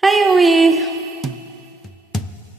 Hi, Uwi!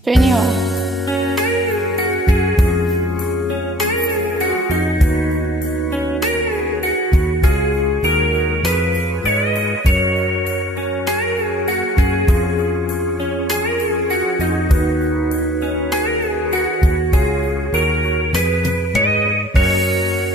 Turn you off.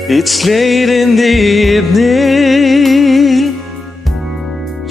It's late in the evening.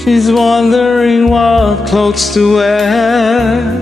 She's wondering what clothes to wear.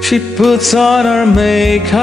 She puts on her makeup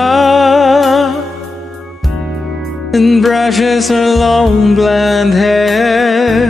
and brushes her long blonde hair.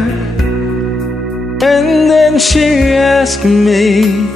And then she asks me,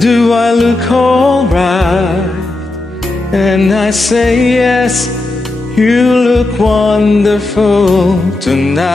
Do I look alright? And I say yes. You look wonderful tonight.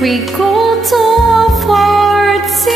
We go to a party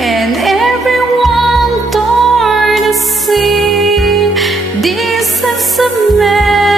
and everyone turned to see this is a man.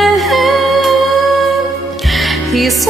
He's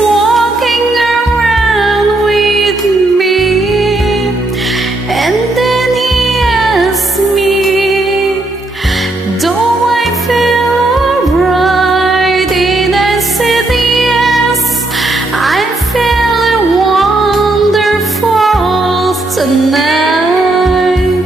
tonight.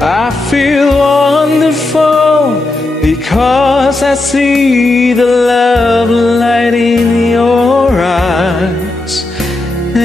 I feel wonderful because I see the love light in your eyes.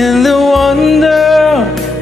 And the wonder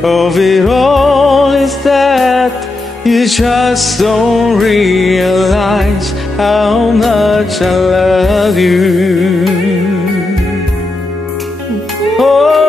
of it all is that you just don't realize how much I love you. Oh.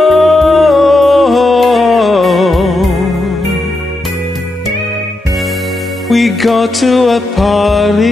Go to a party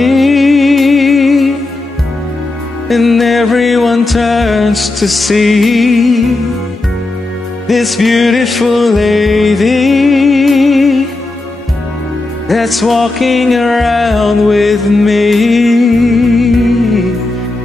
and everyone turns to see this beautiful lady that's walking around with me.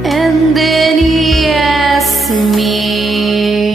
And then he asked me,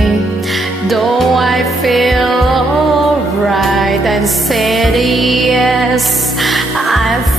Do I feel alright? And said, Yes,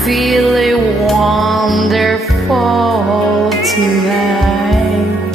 I feel wonderful tonight.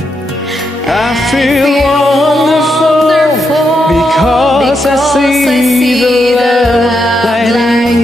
I feel wonderful because I see the love light in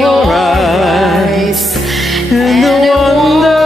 your eyes. And the wonder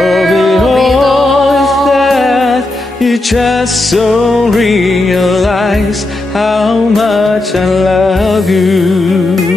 of it all is that you just don't realize how much I love you.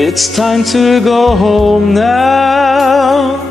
It's time to go home now.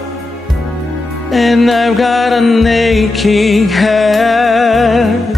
And I've got an aching head.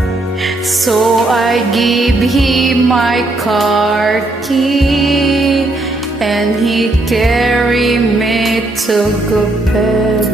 So I give him my car key and he carry me to go bed.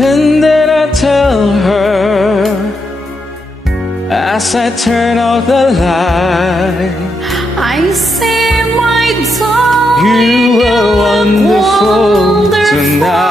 And then I tell her as I turn out the light, I say, my darling, you were wonderful, tonight.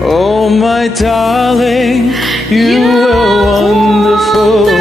Oh, my darling, you, you were wonderful.